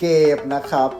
เกมนะครับ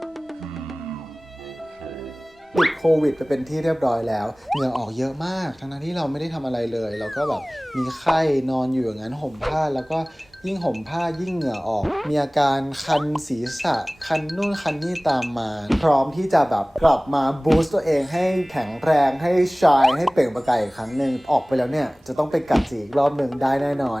ติดโควิดไปเป็นที่เรียบร้อยแล้ว เหงื่อออกเยอะมาก ทั้งที่เราไม่ได้ทำอะไรเลย เราก็แบบมีไข้นอนอยู่อย่างนั้นห่มผ้าแล้วก็ยิ่งห่มผ้ายิ่งเหงื่อออก มีอาการคันศีรษะ คันนู่นคันนี่ตามมา พร้อมที่จะแบบกลับมาบูสต์ตัวเองให้แข็งแรงให้ชายให้เปล่งประกายอีกครั้งหนึ่งออกไปแล้วเนี่ย จะต้องไปกัดสีอีกรอบหนึ่งได้แน่นอน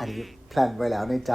อันนี้แพลนไว้แล้วในใจ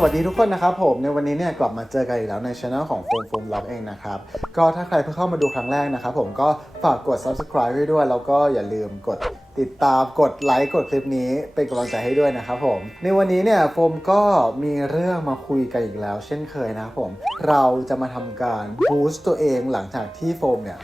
สวัสดีทุกคนนะครับผมในวันนี้เนี่ยกลับมาเจอกันอีกแล้วในช anel ของโฟมโฟมล็อกเองนะครับก็ถ้าใครเพิ่งเข้ามาดูครั้งแรกนะครับผมก็ฝากกด subscribe ไว้ด้วย แล้วก็อย่าลืมกดติดตามกดไลค์กดคลิปนี้เป็นกำลังใจให้ด้วยนะครับผมในวันนี้เนี่ยโฟมก็มีเรื่องมาคุยกันอีกแล้ว เช่นเคยนะครับผมเราจะมาทำการบูสต์ตัวเองหลังจากที่โฟมเนี่ย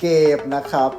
เกมนะครับ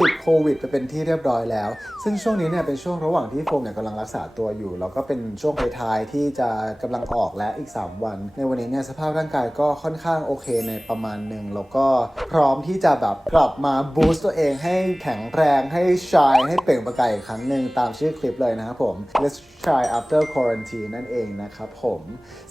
ติดโควิดไปเป็นที่เรียบร้อยแล้ว ซึ่งช่วงนี้เนี่ยเป็นช่วงระหว่างที่โฟมเนี่ยกำลังรักษาตัวอยู่ แล้วก็เป็นช่วงท้ายที่จะกำลังออกและอีก 3 วัน ในวันนี้เนี่ยสภาพร่างกายก็ค่อนข้างโอเคในประมาณหนึ่งแล้วก็พร้อมที่จะแบบกลับมาบูสต์ตัวเองให้แข็งแรงให้ชายให้เปล่งประกายอีกครั้งหนึ่งตามชื่อคลิปเลยนะครับผม Let's try after quarantine นั่นเองนะครับผม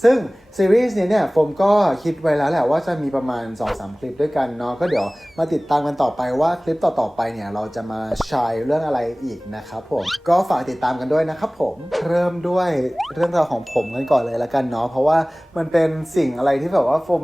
ซึ่งซีรีส์นี้เนี่ยโฟมก็คิดไว้แล้วแหละว่าจะมีประมาณ 2-3 คลิปด้วยกันเนาะก็เดี๋ยวมาติดตามกันต่อไปว่าคลิปต่อๆไปเนี่ยเราจะมาชายเรื่องอะไรอีกนะครับผม ก็ฝากติดตามกันด้วยนะครับผม เริ่มด้วยเรื่องราวของผมกันก่อนเลยละกันเนาะ เพราะว่ามันเป็นสิ่งอะไรที่แบบว่าโฟม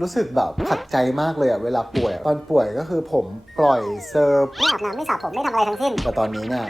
รู้สึกแบบขัดใจมากเลยอะเวลาป่วยอะตอนป่วยก็คือผมปล่อยเซอร์ไม่อาบน้ำไม่สระผมไม่ทำอะไรทั้งสิ้น แต่ตอนนี้เนี่ย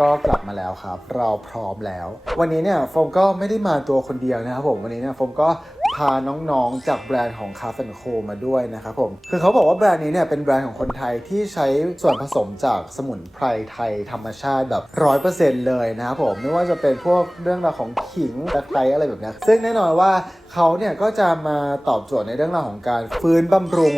ก็กลับมาแล้วครับ เราพร้อมแล้ว วันนี้เนี่ยโฟมก็ไม่ได้มาตัวคนเดียวนะครับผมวันนี้เนี่ยโฟมก็ พาน้องๆ จากแบรนด์ของ c a f e Co มาด้วยนะครับผม คือเขาบอกว่าแบรนด์นี้เนี่ยเป็นแบรนด์ของคนไทยที่ใช้ส่วนผสมจากสมุนไพรไทยธรรมชาติแบบร้อยเปอร์เซ็นต์เลยนะครับผม ไม่ว่าจะเป็นพวกเรื่องราวของขิงตะไคร้อะไรแบบนี้ซึ่งแน่นอนว่าเขาเนี่ยก็จะมาตอบโจทย์ในเรื่องราวของการฟื้นบำรุง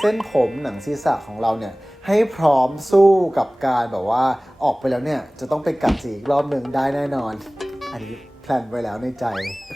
เส้นผมหนังศีรษะของเราเนี่ยให้พร้อมสู้กับการแบบว่าออกไปแล้วเนี่ยจะต้องไปกัดสีอีกรอบหนึ่งได้แน่นอน อันนี้ ลนไว้แล้วในใจ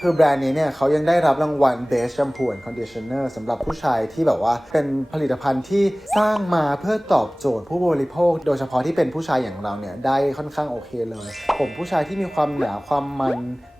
คือแบรนด์นี้เนี่ยเขายังได้รับรางวัล Best Shampoo and Conditioner สำหรับผู้ชายที่แบบว่าเป็นผลิตภัณฑ์ที่สร้างมาเพื่อตอบโจทย์ผู้บริโภค โดยเฉพาะที่เป็นผู้ชายอย่างเราเนี่ยได้ค่อนข้างโอเคเลย ผมผู้ชายที่มีความหนาความมัน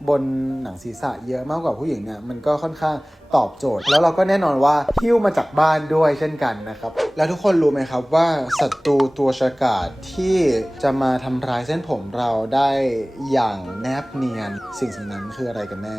บนหนังศีรษะเยอะมากกว่าผู้หญิงเนี่ยมันก็ค่อนข้าง ตอบโจทย์ แล้วเราก็แน่นอนว่าหิ้วมาจากบ้านด้วยเช่นกันนะครับ แล้วทุกคนรู้ไหมครับว่าศัตรูตัวฉกาจที่จะมาทำร้ายเส้นผมเราได้อย่างแนบเนียน สิ่งสิ่งนั้นคืออะไรกันแน่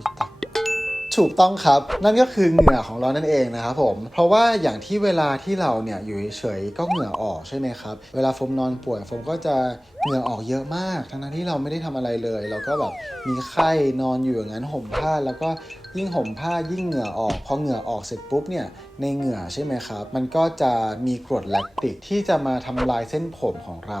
ถูกต้องครับ นั่นก็คือเหงื่อของเรานั่นเองนะครับผม เพราะว่าอย่างที่เวลาที่เราเนี่ยอยู่เฉยๆก็เหงื่อออกใช่ไหมครับ เวลาโฟมนอนป่วยโฟมก็จะเหงื่อออกเยอะมาก ทั้งๆที่เราไม่ได้ทำอะไรเลย เราก็แบบมีไข้นอนอยู่อย่างนั้นห่มผ้าแล้วก็ยิ่งห่มผ้ายิ่งเหงื่อออกพอเหงื่อออกเสร็จปุ๊บเนี่ยในเหงื่อใช่ไหมครับ มันก็จะมีกรดแลคติกที่จะมาทำลายเส้นผมของเรา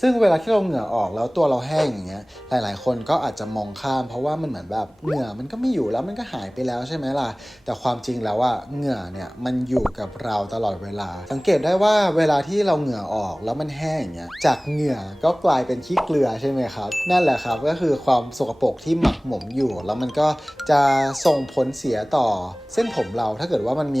ซึ่งเวลาที่เราเหงื่อออกแล้วตัวเราแห้งอย่างเงี้ย หลาย ๆ คนก็อาจจะมองข้ามเพราะว่ามันเหมือนแบบเหงื่อมันก็ไม่อยู่แล้วมันก็หายไปแล้วใช่ไหมล่ะ แต่ความจริงแล้วว่าเหงื่อเนี่ยมันอยู่กับเราตลอดเวลา สังเกตได้ว่าเวลาที่เราเหงื่อออกแล้วมันแห้งอย่างเงี้ย จากเหงื่อก็กลายเป็นขี้เกลือใช่ไหมครับ นั่นแหละครับก็คือความสกปรกที่หมักหมมอยู่ แล้วมันก็จะส่งผลเสียต่อ เส้นผมเราถ้าเกิดว่ามันมี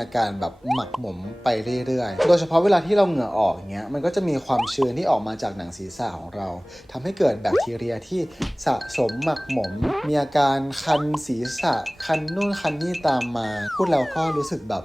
อาการแบบหมักหมมไปเรื่อย ๆ โดยเฉพาะเวลาที่เราเหงื่อออกอย่างเงี้ยมันก็จะมีความชื้นที่ออกมาจากหนังศีรษะของเราทำให้เกิดแบคทีเรียที่สะสมหมักหมม มีอาการคันศีรษะ คันนู่นคันนี่ตามมา พูดแล้วก็รู้สึกแบบ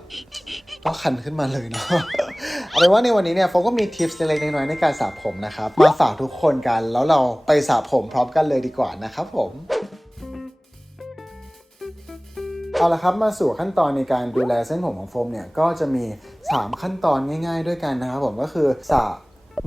ก็คันขึ้นมาเลยเนาะเอาเป็นว่าในวันนี้เนี่ยโฟก็มีทิปส์เล็กๆน้อยๆในการสระผมนะครับ มาฝากทุกคนกัน แล้วเราไปสระผมพร้อมกันเลยดีกว่านะครับผมเอาละครับมาสู่ขั้นตอนในการดูแลเส้นผมของโฟมเนี่ยก็จะมี 3 ขั้นตอนง่าย ๆ ด้วยกันนะครับผมก็คือสระ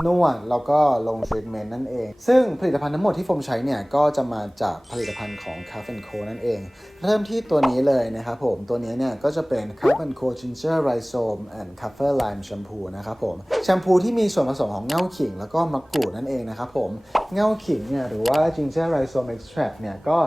นวดแล้วก็ลงทรีทเมนต์นั่นเอง ซึ่งผลิตภัณฑ์ทั้งหมดที่โฟมใช้เนี่ย ก็จะมาจากผลิตภัณฑ์ของ c a f e Co นั่นเอง เริ่มที่ตัวนี้เลยนะครับผม ตัวนี้เนี่ย ก็จะเป็น c a f e Co Ginger Rhizome and c a f e Lime Shampoo นะครับผม แชมพูที่มีส่วนผสมของเง่าขิงแล้วก็มะกรูดนั่นเองนะครับผม เง่าขิงเนี่ยหรือว่า Ginger Rhizome Extract เนี่ยก็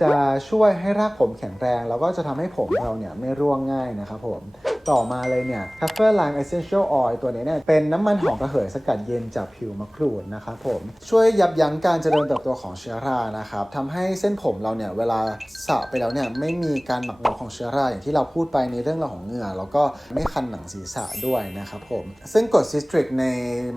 จะช่วยให้รากผมแข็งแรง แล้วก็จะทำให้ผมเราเนี่ยไม่ร่วงง่ายนะครับผม ต่อมาเลยเนี่ย c a f e r Lime Essential Oil ตัวนี้เนี่ยเป็นน้ำมันหอมระเหยสกัดเย็นจากผิวมะกรูดนะครับผมช่วยยับยั้งการเจริญเติบโตของเชื้อรานะครับทำให้เส้นผมเราเนี่ยเวลาสระไปแล้วเนี่ยไม่มีการหมักหมมของเชื้อราอย่างที่เราพูดไปในเรื่องราวของเหงื่อแล้วก็ไม่คันหนังศีรษะด้วยนะครับผมซึ่งกรดซิสตริกใน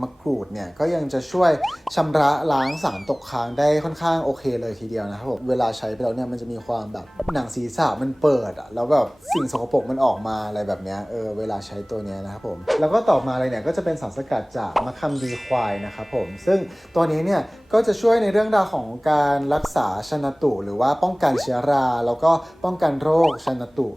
มะกรูดเนี่ยก็ยังจะช่วยชำระล้างสารตกค้างได้ค่อนข้างโอเคเลยทีเดียวนะครับผมเวลาใช้ไปแล้วเนี่ยมันจะมีความแบบหนังศีรษะมันเปิดอะแล้วแบบสิ่งสกปรกมันออกมาอะไรแบบเนี้ยเออเวลาใช้ตัวเนี้ยนะครับผมแล้วก็ต่อมาเลยเนี่ยก็จะเป็นสารสกัดจากมะขามดีควายนะครับผมซึ่งตัวนี้เนี่ยก็จะช่วยในเรื่องราวของการรักษาชนตุ หรือว่าป้องกันเชื้อรา แล้วก็ป้องกันโรคชนตุ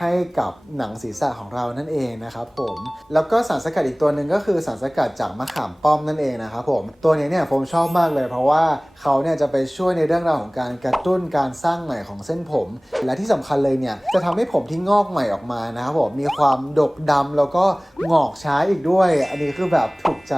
ให้กับหนังศีรษะของเรานั่นเองนะครับผมแล้วก็สารสกัดอีกตัวหนึ่งก็คือสารสกัดจากมะขามป้อมนั่นเองนะครับผมตัวนี้เนี่ยผมชอบมากเลยเพราะว่าเขาเนี่ยจะไปช่วยในเรื่องราวของการกระตุ้นการสร้างใหม่ของเส้นผม และที่สำคัญเลยเนี่ยจะทำให้ผมที่งอกใหม่ออกมานะครับผมมีความดกดำแล้วก็งอกช้าอีกด้วย อันนี้คือแบบถูกใจ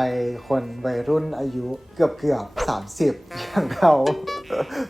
คนวัยรุ่นอายุเกือบเกือบ30 อย่างเรา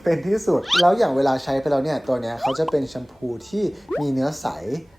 เป็นที่สุด แล้วอย่างเวลาใช้ไปแล้วเนี่ยตัวเนี้ยเขาจะเป็นแชมพูที่มีเนื้อใส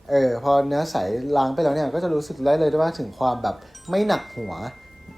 เออพอเนื้อใสล้างไปแล้วเนี่ยก็จะรู้สึกได้เลยว่าถึงความแบบไม่หนักหัว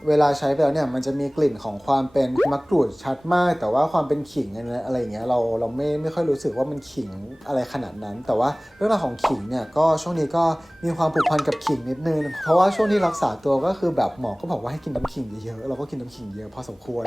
เวลาใช้ไปแล้วเนี่ยมันจะมีกลิ่นของความเป็นมะกรูดชัดมาก แต่ว่าความเป็นขิงอะไรอย่างเงี้ยเราเราไม่ไม่ค่อยรู้สึกว่ามันขิงอะไรขนาดนั้น แต่ว่าเรื่องราวของขิงเนี่ยก็ช่วงนี้ก็มีความผูกพันกับขิงนิดนึง เพราะว่าช่วงที่รักษาตัวก็คือแบบหมอก็บอกว่าให้กินน้ำขิงเยอะๆเราก็กินน้ำขิงเยอะพอสมควร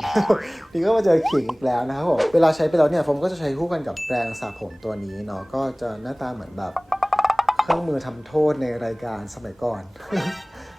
นี่ก็มาเจอขิงอีกแล้วนะครับผมเวลาใช้ไปแล้วเนี่ยผมก็จะใช้คู่กันกับแปรงสระผมตัวนี้เนาะก็จะหน้าตาเหมือนแบบเครื่องมือทำโทษในรายการสมัยก่อน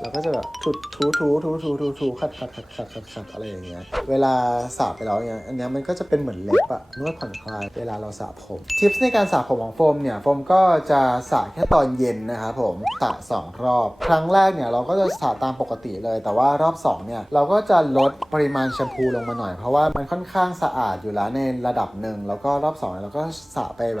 เราก็จะแบบถูถูถูถูถูถูถูขัดขัดขัดขัดขัดขัดอะไรอย่างเงี้ย เวลาสระไปแล้วเนี่ยอันเนี้ยมันก็จะเป็นเหมือนเล็บอะนวดผ่อนคลาย เวลาเราสระผม ทิปในการสระผมของโฟมเนี่ย โฟมก็จะสระแค่ตอนเย็นนะครับผม สระสองรอบ ครั้งแรกเนี่ยเราก็จะสระตามปกติเลย แต่ว่ารอบสองเนี่ยเราก็จะลดปริมาณแชมพูลงมาหน่อย เพราะว่ามันค่อนข้างสะอาดอยู่แล้วในระดับหนึ่ง แล้วก็รอบสองเราก็สระไปแ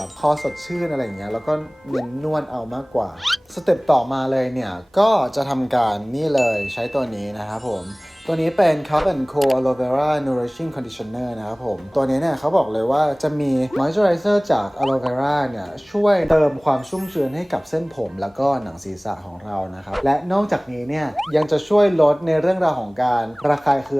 บบพอสดชื่นอะไรอย่างเงี้ย แล้วก็เน้นนวดเอามากกว่า สเต็ปต่อมาเลยเนี่ยก็จะทำการนี่เลยใช้ตัวนี้นะครับผม ตัวนี้เป็น Cup and Co Aloe Vera Nourishing Conditioner นะครับผม ตัวนี้เนี่ยเขาบอกเลยว่าจะมี Moisturizer จาก Aloe Vera เนี่ยช่วยเติมความชุ่มชื้นให้กับเส้นผมแล้วก็หนังศีรษะของเรานะครับ และนอกจากนี้เนี่ยยังจะช่วยลดในเรื่องราวของการระคายเคื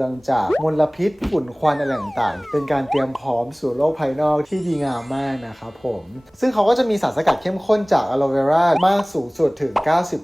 องจากมลพิษฝุ่นควันอะไรต่างๆ เป็นการเตรียมพร้อมสู่โลกภายนอกที่ดีงามมากนะครับผม ซึ่งเขาก็จะมีสารสกัดเข้มข้นจาก Aloe Vera มากสูงสุดถึง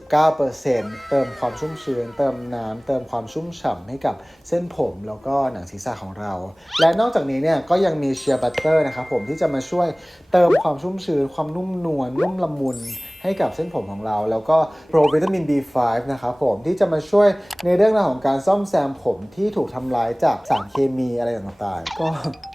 99%เติมความชุ่มชื้นเติมน้ำเติมความชุ่มฉ่ำให้กับเส้นผม แล้วก็หนังศีรษะของเรา และนอกจากนี้เนี่ยก็ยังมีเชียร์บัตเตอร์นะครับผมที่จะมาช่วยเติมความชุ่มชื้น ความนุ่มนวลนุ่มละมุนให้กับเส้นผมของเรา แล้วก็โปรวิตามิน B5 นะครับผมที่จะมาช่วยในเรื่องราวของการซ่อมแซมผมที่ถูกทำลายจากสารเคมีอะไรต่างๆ ก็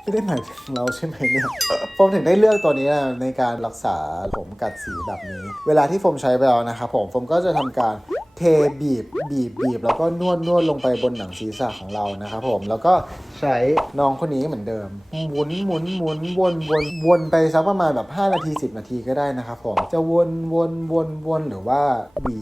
ไม่ได้หมายถึงเราใช่ไหมเนี่ยโฟมถึงได้เลือกตัวนี้ในการรักษาผมกัดสีแบบนี้ เวลาที่โฟมใช้ไปแล้วนะครับผมโฟมก็จะทำการ เทบีบบีบบีบแล้วก็นวดนวดลงไปบนหนังศีรษะของเรานะครับผมแล้วก็ใช้น้องคนนี้เหมือนเดิมหมุนหมุนหมุนวนวนวนไปสักประมาณแบบ 5 นาที 10 นาทีก็ได้นะครับผมจะวนวนวนวนหรือว่าหวี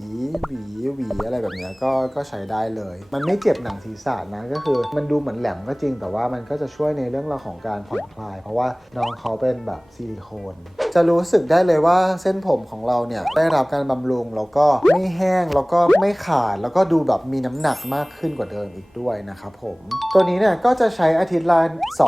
หวีหวีอะไรแบบนี้ก็ก็ใช้ได้เลย มันไม่เจ็บหนังศีรษะนะก็คือ มันดูเหมือนแหลมก็จริงแต่ว่ามันก็จะช่วยในเรื่องราวของการผ่อนคลาย เพราะว่าน้องเขาเป็นแบบซิลิโคนจะรู้สึกได้เลยว่าเส้นผมของเราเนี่ยได้รับการบำรุงแล้วก็ไม่แห้งแล้วก็ไม่ขาดแล้วก็ดูแบบมีน้ำหนักมากขึ้นกว่าเดิมอีกด้วยนะครับผม ตัวนี้เนี่ยก็จะะใช้อาทิตย์ละ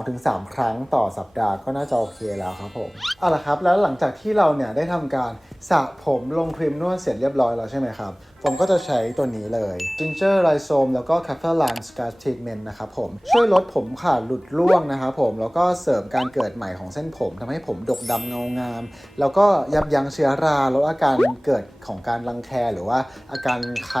2-3 ครั้งต่อสัปดาห์ก็น่าจะโอเคแล้วครับผมเอาละครับ แล้วหลังจากที่เราเนี่ยได้ทำการสระผมลงครีมนวดเสร็จเรียบร้อยแล้วใช่ไหมครับ ผมก็จะใช้ตัวนี้เลย Ginger Rhizome แล้วก็ c a f e l a n Scar Treatment นะครับผม ช่วยลดผมขาดหลุดร่วงนะครับผม แล้วก็เสริมการเกิดใหม่ของเส้นผมทำให้ผมดกดำเงางาม แล้วก็ยับยั้งเชื้อราลดอาการเกิดของการรังแคหรือว่าอาการคั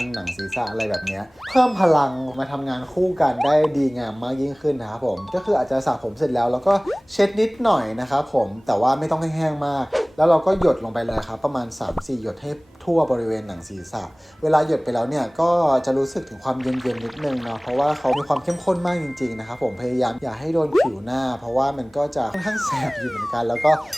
นหนังศีรษะอะไรแบบนี้ เพิ่มพลังมาทำงานคู่กันได้ดีงามมากยิ่งขึ้นนะครับผม ก็คืออาจจะสระผมเสร็จแล้วแล้วก็เช็ดนิดหน่อยนะครับผม แต่ว่าไม่ต้องให้แห้งมาก แล้วเราก็หยดลงไปเลยครับประมาณ 3-4 หยดให้ ทั่วบริเวณหนังศีรษะ เวลาหยดไปแล้วเนี่ยก็จะรู้สึกถึงความเย็นๆนิดนึงเนาะเพราะว่าเขามีความเข้มข้นมากจริงๆนะครับผมพยายามอย่าให้โดนผิวหน้า เพราะว่ามันก็จะค่อนข้างแสบอยู่เหมือนกัน แล้วก็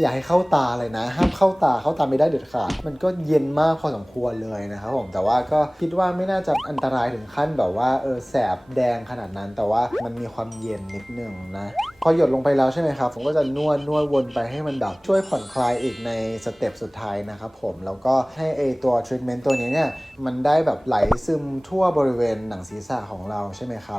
อย่าให้เข้าตาเลยนะ ห้ามเข้าตาเข้าตาไม่ได้เด็ดขาดมันก็เย็นมากพอสมควรเลยนะครับผมแต่ว่าก็คิดว่าไม่น่าจะอันตรายถึงขั้นแบบว่าเออแสบแดงขนาดนั้น แต่ว่ามันมีความเย็นนิดนึงนะ พอหยดลงไปแล้วใช่ไหมครับ ผมก็จะนวดนวดวนไปให้มันดับช่วยผ่อนคลายอีกในสเต็ปสุดท้ายนะครับผม แล้วก็ให้ไอตัวทรีทเมนต์ตัวนี้เนี่ย มันได้แบบไหลซึมทั่วบริเวณหนังศีรษะของเราใช่ไหมครั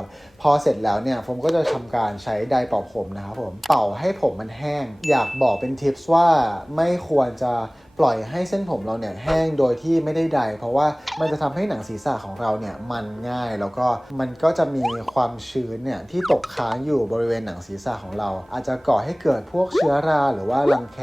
บ พอเสร็จแล้วเนี่ย ผมก็จะทำการใช้ไดร์เป่าผมนะครับผม เป่าให้ผมมันแห้ง อยากบอกเป็นทิปส์ว่าไม่ควรจะ ปล่อยให้เส้นผมเราเนี่ยแห้งโดยที่ไม่ได้ไดเพราะว่ามันจะทำให้หนังศีรษะของเราเนี่ยมันง่ายแล้วก็มันก็จะมีความชื้นเนี่ยที่ตกค้างอยู่บริเวณหนังศีรษะของเรา อาจจะก่อให้เกิดพวกเชื้อราหรือว่ารังแค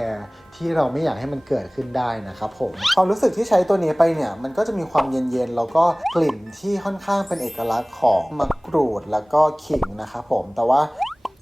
ที่เราไม่อยากให้มันเกิดขึ้นได้นะครับผมความรู้สึกที่ใช้ตัวนี้ไปเนี่ยมันก็จะมีความเย็นๆแล้วก็กลิ่นที่ค่อนข้างเป็นเอกลักษณ์ของมะกรูดแล้วก็ขิงนะครับผมแต่ว่า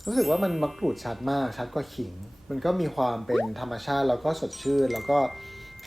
รู้สึกว่ามันมะกรูดชัดมากชัดกว่าขิง มันก็มีความเป็นธรรมชาติแล้วก็สดชื่น แล้วก็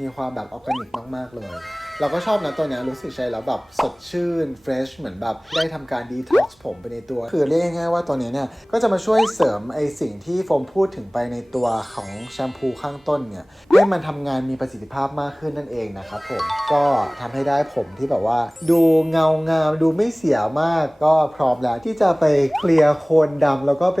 มีความแบบออร์แกนิกมาก ๆ เลย เราก็ชอบนะตัวเนี้ยรู้สึกใช้แล้วแบบสดชื่นเฟรชเหมือนแบบได้ทำการดีท็อกซ์ผมไปในตัว คือเรียกง่ายๆว่าตัวนี้เนี่ย ก็จะมาช่วยเสริมไอสิ่งที่โฟมพูดถึงไปในตัวของแชมพูข้างต้นเนี่ย ให้มันทำงานมีประสิทธิภาพมากขึ้นนั่นเองนะครับผมก็ทำให้ได้ผมที่แบบว่า ดูเงางามดูไม่เสียมากก็พร้อมแล้วที่จะไปเคลียร์โคนดำแล้วก็ไป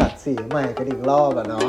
กัดสีใหม่กันอีกรอบอะเนาะ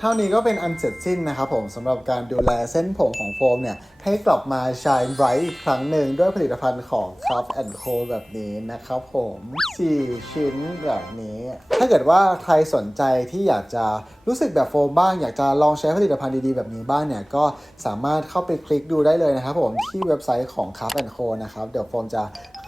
เท่านี้ก็เป็นอันเสร็จสิ้นนะครับผมสำหรับการดูแลเส้นผมของโฟมเนี่ยให้กลับมาชายไบรทอีกครั้งหนึ่งด้วยผลิตภัณฑ์ของ Cup Co แบบนี้นะครับผม 4 ชิ้นแบบนี้ ถ้าเกิดว่าใครสนใจที่อยากจะรู้สึกแบบโฟมบ้าง อยากจะลองใช้ผลิตภัณฑ์ดีๆ แบบนี้บ้างเนี่ย ก็สามารถเข้าไปคลิกดูได้เลยนะครับผมที่เว็บไซต์ของ Cup Co นะครับ เดี๋ยวโฟมจะ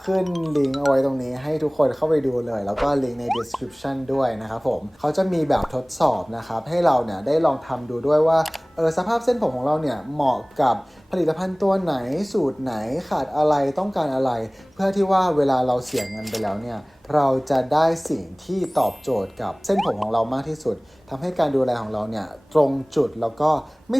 ขึ้นลิงก์เอาไว้ตรงนี้ให้ทุกคนเข้าไปดูเลย แล้วก็ลิงก์ใน description ด้วยนะครับผมเขาจะมีแบบทดสอบนะครับให้เราเนี่ยได้ลองทำดูด้วยว่าเออสภาพเส้นผมของเราเนี่ยเหมาะกับผลิตภัณฑ์ตัวไหนสูตรไหนขาดอะไรต้องการอะไร เพื่อที่ว่าเวลาเราเสียเงินไปแล้วเนี่ยเราจะได้สิ่งที่ตอบโจทย์กับเส้นผมของเรามากที่สุด ทำให้การดูแลของเราเนี่ยตรงจุดแล้วก็ไม่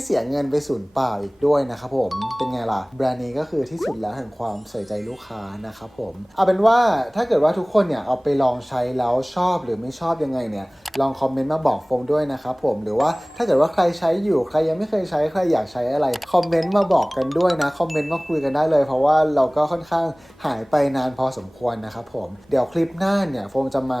เสียเงินไปสูญเปล่าอีกด้วยนะครับผมเป็นไงล่ะแบรนด์นี้ก็คือที่สุดแล้วแห่งความใส่ใจลูกค้านะครับผมเอาเป็นว่าถ้าเกิดว่าทุกคนเนี่ยเอาไปลองใช้แล้วชอบหรือไม่ชอบยังไงเนี่ยลองคอมเมนต์มาบอกโฟมด้วยนะครับผมหรือว่าถ้าเกิดว่าใครใช้อยู่ใครยังไม่เคยใช้ใครอยากใช้อะไรคอมเมนต์มาบอกกันด้วยนะคอมเมนต์มาคุยกันได้เลย เพราะว่าเราก็ค่อนข้างหายไปนานพอสมควรนะครับผมเดี๋ยวคลิปหน้าเนี่ยโฟมจะมา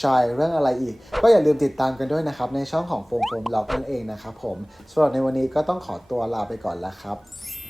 ชร์เรื่องอะไรอีก ก็อย่าลืมติดตามกันด้วยนะครับในช่องของโฟมโฟมล็อกนั่นเองนะครับผมสำหรับในวันนี้ก็ต้องขอตัวลาไปก่อนแล้วครับ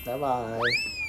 บ๊ายบาย